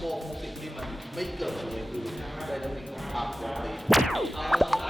พวกสิ่งที่มันไม่เกิดเลยคือได้ทั้งสิ่งของความปกติ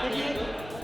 ก็คือ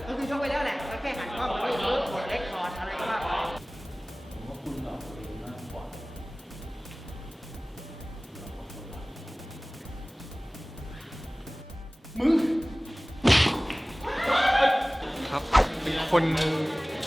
ก็คือชกไปแล้วแหละแล้วแค่หันกล้องมาดูปุ๊บกดเรคคอร์ดอะไรก็ว่าไปผมว่าคุณเอาตัวเองมากกว่าครับเป็นคน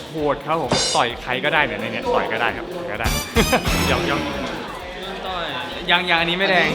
โหดครับผมต่อยใครก็ได้เนี่ยในเนี้ยต่อยก็ได้ครับต่อยก็ได้ยังยังต่อย ยังยังอันนี้ไม่แดง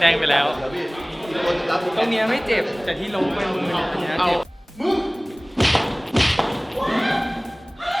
แดงไปแล้ว เดี๋อตงรงเนี้ยไม่เจ็บ แต่ที่ล้มไปมือเนี่ยอ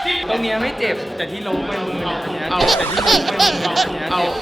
เจ็บตรงเนี้ยไม่เจ็บ แต่ที่ล้มไปมือเนี่ยเจ็บแต่ที่ล้มไปมือเนี่ยเจ็บ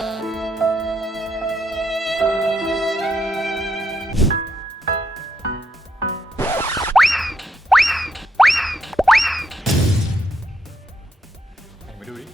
ไปดูดิ